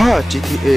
ถ้า GTA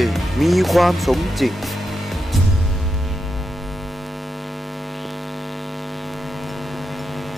มีความสมจริง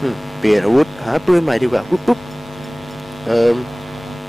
อืมเปลี่ยนอาวุธ หาปืนใหม่ดีกว่า ปุ๊บปุ๊บเอ่อ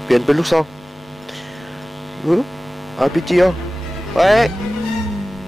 เปลี่ยนเป็นลูกซองอืออาพีจีเฮ้ย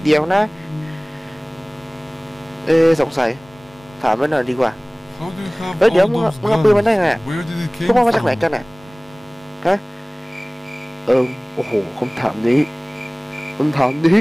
เดี๋ยวนะเออสงสัย ถามมันหน่อยดีกว่าเฮ้ยเดี๋ยวมึงเอามึงเอาปืนมาได้ไงอะพวกมันมาจากไหนกันอะ ฮะ เออโอ้โหคำถามนี้คำถามนี้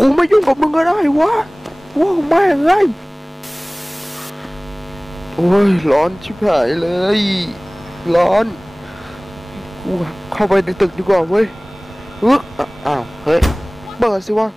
กูไม่ยุ่งกับมึงก็ได้วะว้าวแม่งไงโอ้ยร้อนชิบหายเลย ร้อน กูเข้าไปในตึกดีกว่าเว้ยอึ๊อ้าวเฮ้ยเปิดสิวะ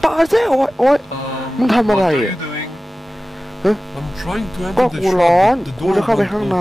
เปิดสิโอ้ยโอ้ยมึงทำอะไรอะฮะก็ก็กูร้อน กูจะเข้าไปข้างใน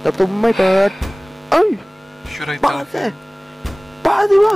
แต่ประตูไม่เปิด เอ้ยเปิเปิดดสิ สิเปิดสิวะ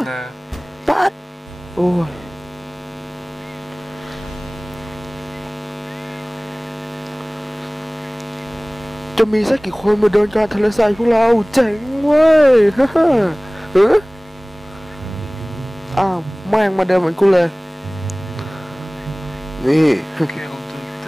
เปิดโอ้ยจะมีสักกี่คนมาโดนการทะเลทรายพวกเราเจ๋งเว้ยฮ่าฮ่าเอออ้าวแม่งมาเดินเหมือนกูเลย นี่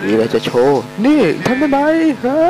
มีอะไรจะโชว์ นี่ทำได้ไหมฮะ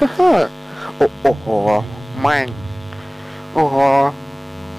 ฮ่าฮ่าโอ้โอ้โหแม่งโอ้โห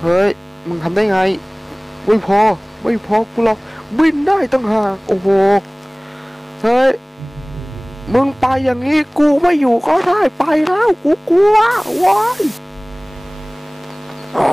เฮ้ย มึงทำได้ไง ไม่พอ ไม่พอกูหรอกบินได้ตั้งหากโอ้โห เฮ้ย มึงไปอย่างนี้กูไม่อยู่ก็ได้ไปแล้ว กูกลัวว้ายอ๋อ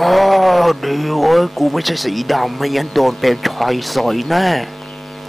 ดีเว้ยกูไม่ใช่สีดำไม่งั้นโดนเป็นชายสอยแน่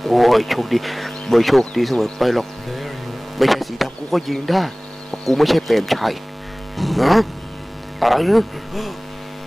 โอ้ยโชคดีไม่โชคดีเสมอไปหรอก ไม่ใช่สีดำกูก็ยิงได้ กูไม่ใช่เปรมชัยนะอะไรนะ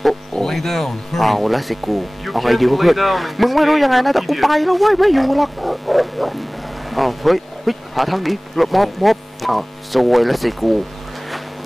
โอ้โหเอาละสิกู เอาไงดีวะเพื่อน มึงไม่รู้ยังไงนะแต่กูไปแล้วเว้ยไม่อยู่หรอกอ้าวเฮ้ยเฮ้ยหาทางหนี้หลบมอบมอบอ้าวซวยแล้วสิกู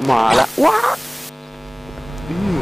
มาละว้าอืม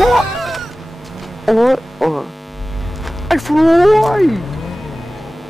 ว้าโอ้ยโอ้ยไอ้ฟลอย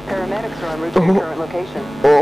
Paramedics are en route to your current location. โอ้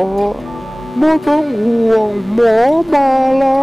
ไม่ต้องห่วงหมอมาแล้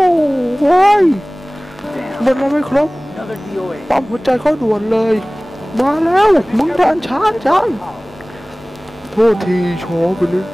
วเฮ้ย มันมาไม่ครบปั๊มหัวใจเขาด่วนเลย มาแล้วมึงเดินช้าจังโทษทีชอไปเลย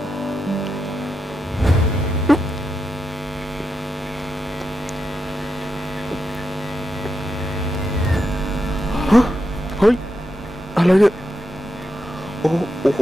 ฮะเฮ้ย อะไรเนี่ยโอ้โอ้โห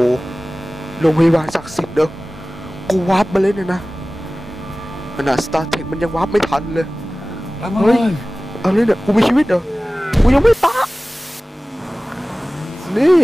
โรงพยาบาลศักดิ์สิทธิ์เด้อกูวาร์ปมาเลยเนี่ยนะขนาดสตาร์เทคมันยังวาร์ปไม่ทันเลยเฮ้ย อะไรเนี่ยกูมีชีวิตเหรอกูยังไม่ตายนี่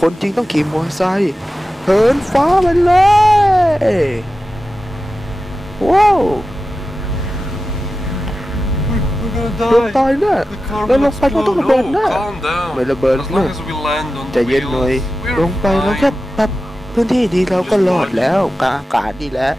คนจริงต้องขี่มอเตอร์ไซค์เหินฟ้าไปเลยว้าวโดนตายแน่แล้วลงไปก็ต้องระเบิดแน่ไม่ระเบิดนะใจเย็นหน่อยลงไปแล้วแค่ปรับพื้นที่ดีเราก็รอดแล้วกางอากาศนี่แหละ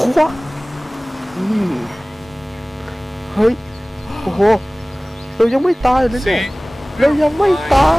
คว้าอืมเฮ้ย โอ้โห เรายังไม่ตายเลยเนี่ยเรายังไม่ตา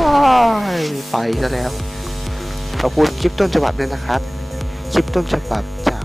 ย ไปซะแล้ว ขอบคุณคลิปต้นฉบับเลยนะครับ คลิปต้นฉบับจาก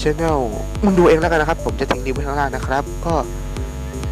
ช anel มึงดูเองแล้วกันนะครับ ผมจะทิ้งลิงก์ไว้ข้างล่างนะครับ ก็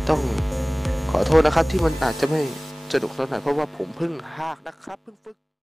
ต้องขอโทษนะครับที่มันอาจจะไม่สนุกเท่าไหร่เพราะว่าผมเพิ่งหากนะครับเพิ่งฝึก